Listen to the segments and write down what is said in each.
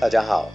大家好，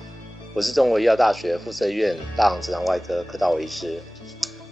我是中国医药大学附设医院大肠直肠外科柯道伟医师。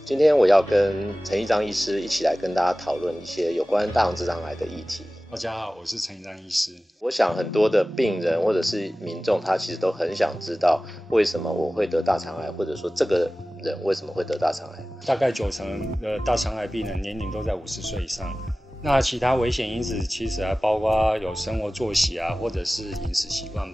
今天我要跟陈一章医师一起来跟大家讨论一些有关大肠直肠癌的议题。大家好，我是陈一章医师。我想很多的病人或者是民众，他其实都很想知道为什么我会得大肠癌，或者说这个人为什么会得大肠癌。大概九成的大肠癌病人年龄都在五十岁以上。那其他危险因子其实还包括有生活作息啊，或者是饮食习惯，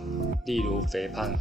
例如肥胖、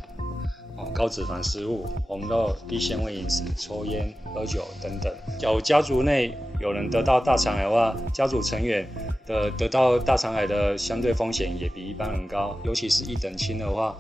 哦高脂肪食物、红肉、低纤维饮食、抽烟、喝酒等等。有家族内有人得到大肠癌的话，家族成员的得到大肠癌的相对风险也比一般人高，尤其是一等亲的话。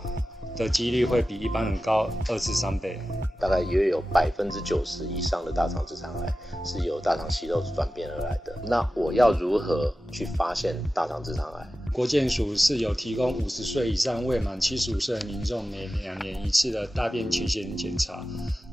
的几率会比一般人高二至三倍，大概约有百分之九十以上的大肠直肠癌是由大肠息肉转变而来的。那我要如何去发现大肠直肠癌？国健署是有提供五十岁以上未满七十五岁的民众每两年一次的大便潜血检查。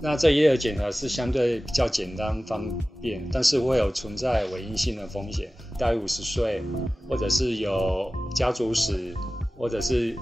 那这一类的检查是相对比较简单方便，但是会有存在伪阴性的风险。大于五十岁，或者是有家族史，或者是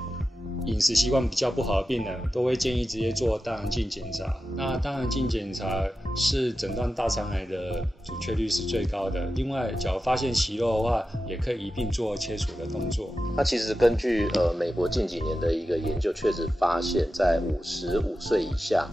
饮食习惯比较不好的病人，都会建议直接做大肠镜检查。那大肠镜检查是诊断大肠癌的准确率是最高的。另外，假如发现息肉的话，也可以一并做切除的动作。那其实根据呃美国近几年的一个研究，确实发现，在五十五岁以下，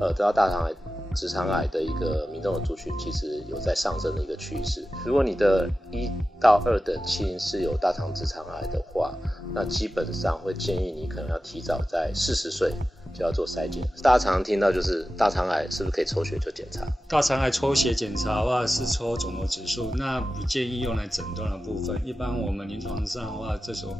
呃得到大肠癌。直肠癌的一个民众的族群，其实有在上升的一个趋势。如果你的一到二等亲是有大肠直肠癌的话，那基本上会建议你可能要提早在四十岁就要做筛检。大家常常听到就是大肠癌是不是可以抽血就检查？大肠癌抽血检查的话是抽肿瘤指数，那不建议用来诊断的部分。一般我们临床上的话，这种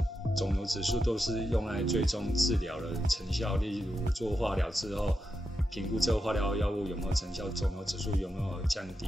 肿瘤指数都是用来追踪治疗的成效，例如做化疗之后。评估这个化疗药物有没有成效，肿瘤指数有没有降低。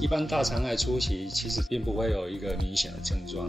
一般大肠癌初期其实并不会有一个明显的症状。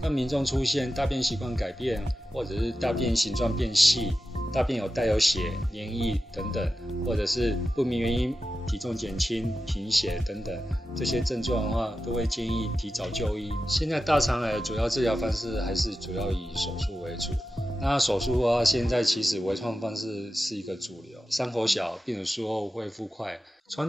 当民众出现大便习惯改变，或者是大便形状变细、大便有带有血、黏液等等，或者是不明原因体重减轻、贫血等等这些症状的话，都会建议提早就医。现在大肠癌的主要治疗方式还是主要以手术为主。那手术的话，现在其实微创方式是一个主流，伤口小，病人术后恢复快。传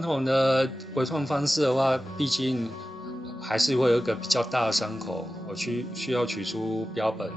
统的微创方式的话，毕竟还是会有一个比较大的伤口，我去需要取出标本。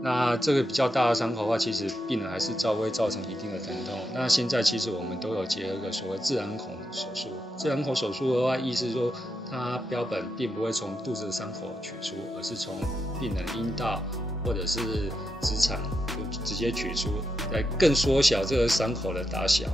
那这个比较大的伤口的话，其实病人还是照会造成一定的疼痛。那现在其实我们都有结合一个所谓自然孔手术。自然孔手术的话，意思说它标本并不会从肚子的伤口取出，而是从病人阴道。或者是直肠就直接取出，来更缩小这个伤口的大小，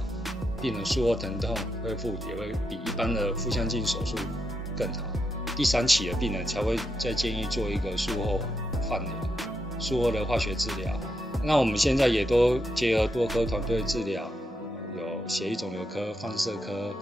病人术后疼痛恢复也会比一般的腹腔镜手术更好。第三期的病人才会再建议做一个术后放疗，术后的化学治疗。那我们现在也都结合多科团队治疗，有血液肿瘤科、放射科、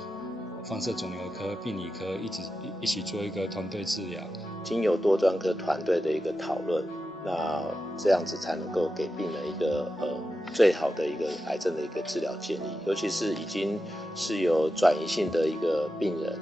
放射肿瘤科、病理科，一直一起做一个团队治疗，经由多专科团队的一个讨论。那这样子才能够给病人一个呃最好的一个癌症的一个治疗建议，尤其是已经是有转移性的一个病人，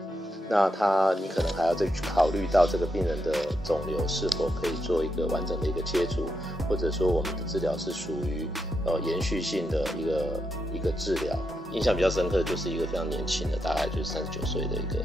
那他你可能还要再去考虑到这个病人的肿瘤是否可以做一个完整的一个切除，或者说我们的治疗是属于呃延续性的一个一个治疗。印象比较深刻的就是一个非常年轻的，大概就是三十九岁的一个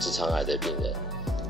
直肠癌的病人。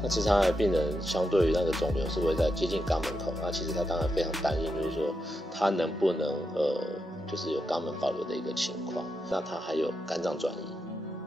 那直肠癌病人相对于那个肿瘤是会在接近肛门口，那其实他当然非常担心，就是说他能不能呃，就是有肛门保留的一个情况。那他还有肝脏转移，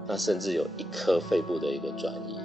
那甚至有一颗肺部的一个转移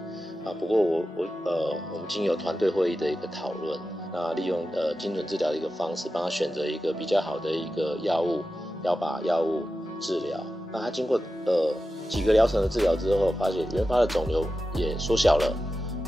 啊。不过我我呃，我们经由团队会议的一个讨论，那利用呃精准治疗的一个方式，帮他选择一个比较好的一个药物，要把药物治疗。那他经过呃几个疗程的治疗之后，发现原发的肿瘤也缩小了。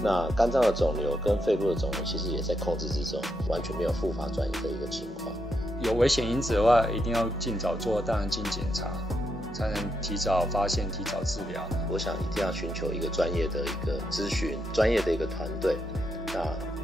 那肝脏的肿瘤跟肺部的肿瘤其实也在控制之中，完全没有复发转移的一个情况。有危险因子的话，一定要尽早做大肠镜检查，才能提早发现、提早治疗。我想一定要寻求一个专业的一个咨询、专业的一个团队，那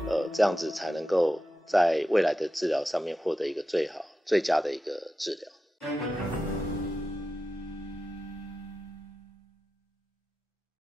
呃这样子才能够在未来的治疗上面获得一个最好、最佳的一个治疗。